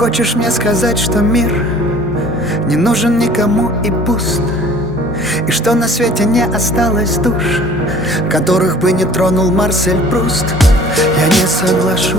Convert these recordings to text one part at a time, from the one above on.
хочешь мне сказать, что мир не нужен никому и пуст? И что на свете не осталось душ, которых бы не тронул Марсель Пруст? Я не соглашусь,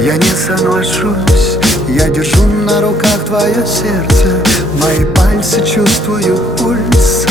я не соглашусь. Я держу на руках твое сердце Мои пальцы чувствую пульс.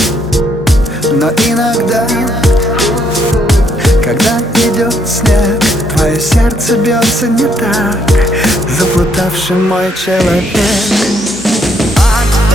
Но иногда, когда идет снег Твое сердце бьется не так Заплутавший мой человек.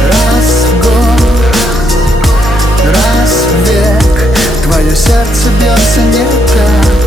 Раз в год, раз в век Твое сердце бьется не так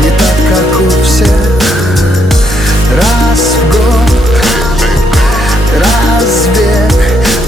Не так, как у всех. Раз в год, раз в век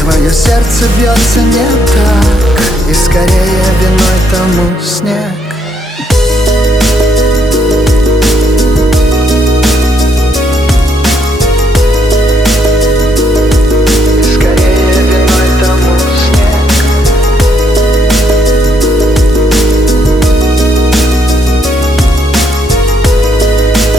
Твое сердце бьется не так И скорее виной тому снег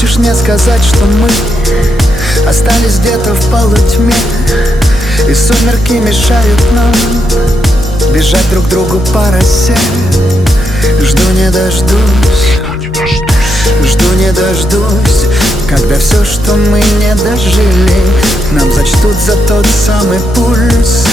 Хочешь мне сказать, что мы Остались где-то в полутьме И сумерки мешают нам Бежать друг другу по росе? Жду не дождусь Жду не дождусь Когда все, что мы не дожили Нам зачтут за тот самый пульс.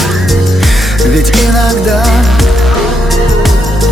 Ведь иногда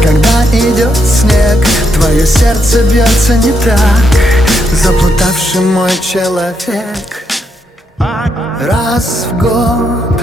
когда идет снег Твое сердце бьется не так Заплутавший мой человек. Раз в год,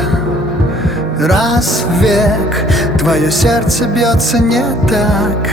раз в век. Твое сердце бьется не так.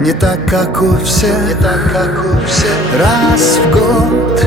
Не так, как у всех, не так, как у всех. Раз в год,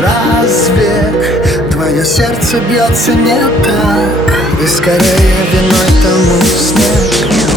раз в век. Твое сердце бьется не так. И скорее виной тому снег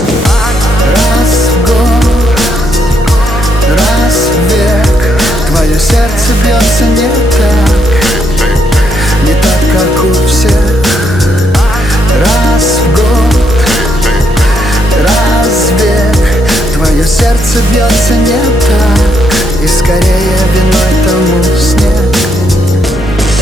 сердце бьется не так. И скорее виной тому снег.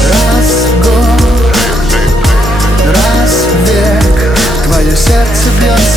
Раз в год, раз в век Твое сердце бьется